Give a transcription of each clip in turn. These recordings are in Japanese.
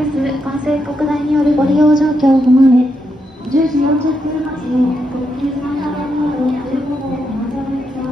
西国大によるご利用状況を踏まえ10時40分発の特急三田線など15号金沢行きは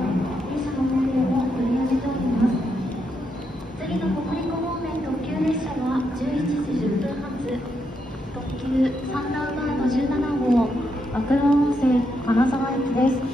列車の運転を取りやめております次の北陸方面特急列車は11時10分発特急サンダーバード17号和倉温泉金沢行きです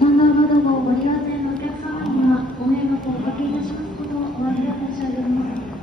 サンダーバード号ご利用前のお客様にはご迷惑をおかけいたしますことをお詫びを申し上げます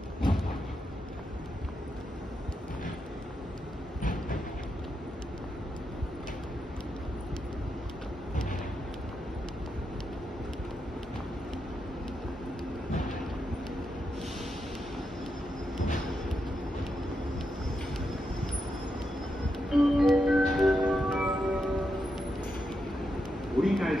折り返し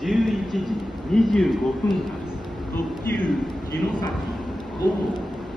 11時25分発特急城崎午後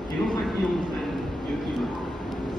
城崎温泉行きは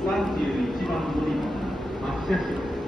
31番乗り場発車します